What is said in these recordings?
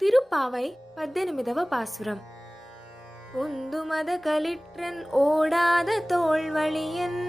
తిరుపావై పద్దెనిమిదవ పాసురం உந்துமத களிற்றன் ஓடாத தோல்வழியன்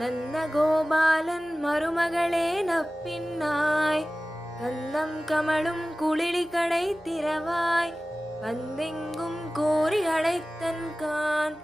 நந்த கோபாலன் மருமகளே நப்பின்னாய் கந்தம் கமழும் குளிரி கடை திறவாய் வந்தெங்கும் கோரி அடைத்தன் கான்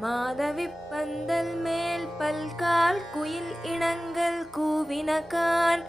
மாதவி பந்தல் மேல் பல்கால் குயில் இனங்கள் கூவினகான்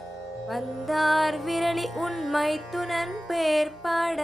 வந்தார் விரலி உண்மை துணன் பேர் பாட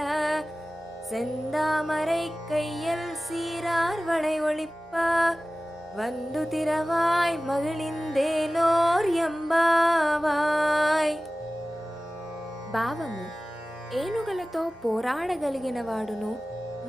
செந்தாமரை கையல் சீரார் வளை ஒளிப்ப வந்து திரவாய் మగిలిందేలోర్ ఎంబావాయ్ భావము ఏనుగులతో పోరాడగలిగిన వాడును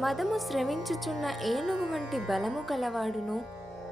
మదము శ్రమించుచున్న ఏనుగు వంటి బలము కలవాడును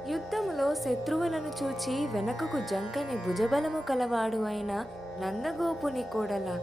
యుద్ధములో శత్రువులను చూచి వెనకకు జంకని భుజబలము కలవాడు అయిన నందగోపుని కోడల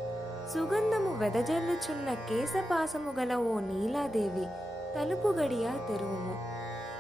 సుగంధము వెదజల్లుచున్న కేశపాసము గల ఓ నీలాదేవి తలుపు గడియ తెరువుము.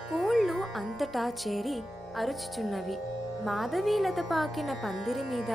కోళ్ళు అంతటా చేరి అరుచుచున్నవి. మాధవీలత పాకిన పందిరి మీద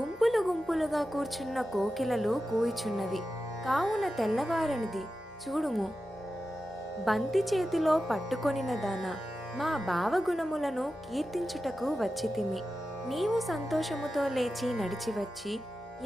గుంపులు గుంపులుగా కూర్చున్న కోకిలలు కూయిచున్నవి. కావున తెల్లవారనిది చూడుము. బంతి చేతిలో పట్టుకొనిన దాన మా భావగుణములను కీర్తించుటకు వచ్చితిమి నీవు సంతోషముతో లేచి నడిచి వచ్చి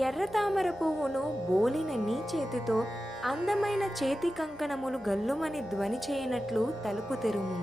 ఎర్ర తామర పువ్వును బోలిన నీ చేతితో అందమైన చేతి కంకణములు గల్లుమని ధ్వని చేయనట్లు తలుపు తెరుము.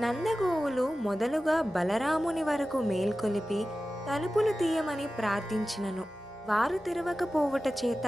నందగోవులు మొదలుగా బలరాముని వరకు మేల్కొలిపి తలుపులు తీయమని ప్రార్థించినను. వారు తెరవకపోవుట చేత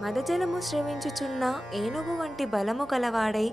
మదజలము శ్రవించుచున్న ఏనుగు వంటి బలము గలవాడై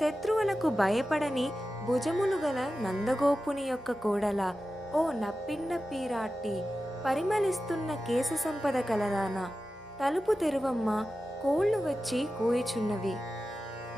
శత్రువులకు భయపడని భుజములు గల నందగోపుని యొక్క కోడల ఓ నప్పిన్న పీరాట్టి పరిమళిస్తున్న కేశ సంపద కలదానా. తలుపు తెరువమ్మ కోళ్ళు వచ్చి కూయిచున్నవి.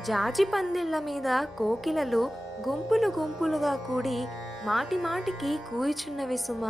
జాజి పందిళ్ళ మీద కోకిలలు గుంపులు గుంపులుగా కూడి మాటిమాటికి కూయిచున్నవి సుమ.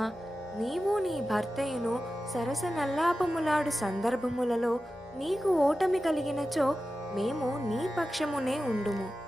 నీవు నీ భర్తయును సరస నల్లాపములాడు సందర్భములలో నీకు ఓటమి కలిగినచో మేము నీ పక్షమునే ఉండుము.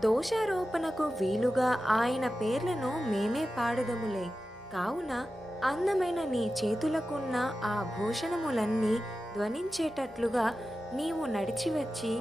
దోషారోపణకు వీలుగా ఆయన పేర్లను మేమే పాడదములే. కావున అందమైన నీ చేతులకున్న ఆ భూషణములన్నీ ధ్వనించేటట్లుగా నీవు నడిచివచ్చి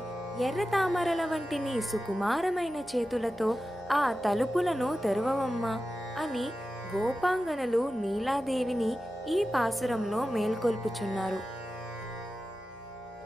ఎర్ర తామరల వంటి నీ సుకుమారమైన చేతులతో ఆ తలుపులను తెరవవమ్మా అని గోపాంగనలు నీలాదేవిని ఈ పాసురంలో మేల్కొల్పుచున్నారు.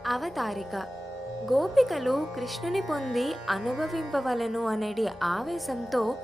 అవతారిక గోపికలు కృష్ణుని పొంది అనుభవింపవలను అనేది ఆవేశంతో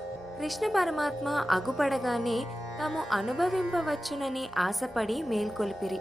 కృష్ణ పరమాత్మ అగుపడగానే తాము అనుభవింపవచ్చునని ఆశపడి మేల్కొలిపిరి.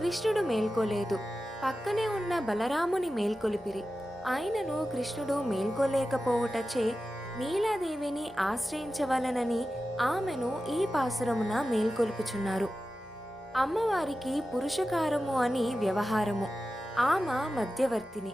కృష్ణుడు మేల్కోలేదు. పక్కనే ఉన్న బలరాముని మేల్కొలిపిరి. ఆయనను కృష్ణుడు మేల్కోలేకపోవుటచే నీలాదేవిని ఆశ్రయించవలనని ఆమెను ఈ పాసురమున మేల్కొల్పుచున్నారు. అమ్మవారికి పురుషకారము అని వ్యవహారము. ఆమె మధ్యవర్తిని.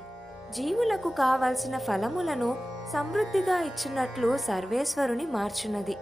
జీవులకు కావలసిన ఫలములను సమృద్ధిగా ఇచ్చినట్లు సర్వేశ్వరుని మార్చున్నది.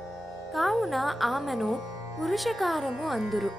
కావున ఆమెను పురుషకారము అందురు.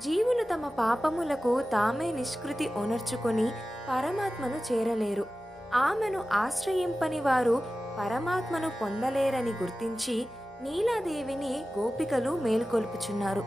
జీవులు తమ పాపములకు తామే నిష్కృతి ఒనర్చుకొని పరమాత్మను చేరలేరు. ఆమెను ఆశ్రయింపని వారు పరమాత్మను పొందలేరని గుర్తించి నీలాదేవిని గోపికలు మేలుకొల్పుచున్నారు.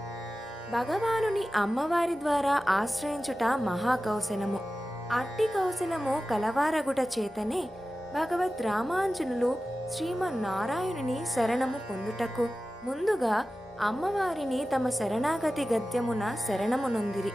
భగవానుని అమ్మవారి ద్వారా ఆశ్రయించుట మహాకౌశలము అట్టి కౌశలము కలవారగుట చేతనే భగవద్ రామాంజనులు శ్రీమన్నారాయణుని శరణము పొందుటకు ముందుగా అమ్మవారిని తమ శరణాగతి గద్యమున శరణమునొందిరి.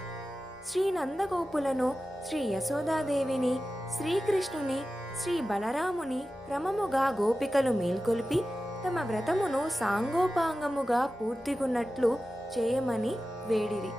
శ్రీ నందగోపులను శ్రీ యశోదాదేవిని శ్రీకృష్ణుని శ్రీ బలరాముని క్రమముగా గోపికలు మేల్కొల్పి తమ వ్రతమును సాంగోపాంగముగా పూర్తిగున్నట్లు చేయమని వేడిరి.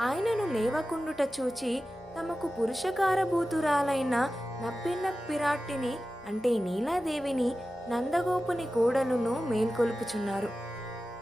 ఆయనను లేవకుండుట చూచి తమకు పురుషకారభూతురాలైన నప్పిన్న పిరాట్టిని అంటే నీలాదేవిని నందగోపుని కోడలును మేల్కొల్పుచున్నారు.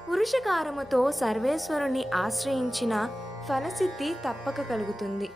పురుషకారముతో సర్వేశ్వరుని ఆశ్రయించిన ఫలసిద్ధి తప్పక కలుగుతుంది.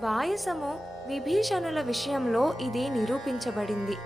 వాయసము విభీషణుల విషయంలో ఇది నిరూపించబడింది.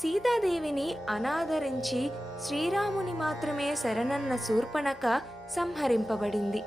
సీతాదేవిని అనాదరించి శ్రీరాముని మాత్రమే శరణన్న శూర్పణక సంహరింపబడింది.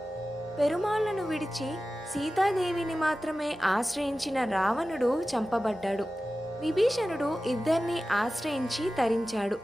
పెరుమాళ్ళను విడిచి సీతాదేవిని మాత్రమే ఆశ్రయించిన రావణుడు చంపబడ్డాడు. విభీషణుడు ఇద్దరిని ఆశ్రయించి తరించాడు.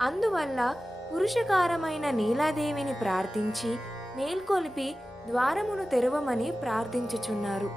అందువల్ల పురుషకారమైన నీలాదేవిని ప్రార్థించి మేల్కొలిపి ద్వారమును తెరవమని ప్రార్థించుచున్నారు.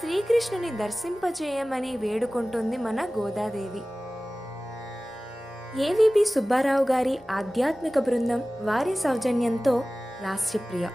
శ్రీకృష్ణుని దర్శింపజేయమని వేడుకుంటుంది మన గోదాదేవి. ఏవిపి సుబ్బారావు గారి ఆధ్యాత్మిక బృందం వారి సౌజన్యంతో లాస్యప్రియ.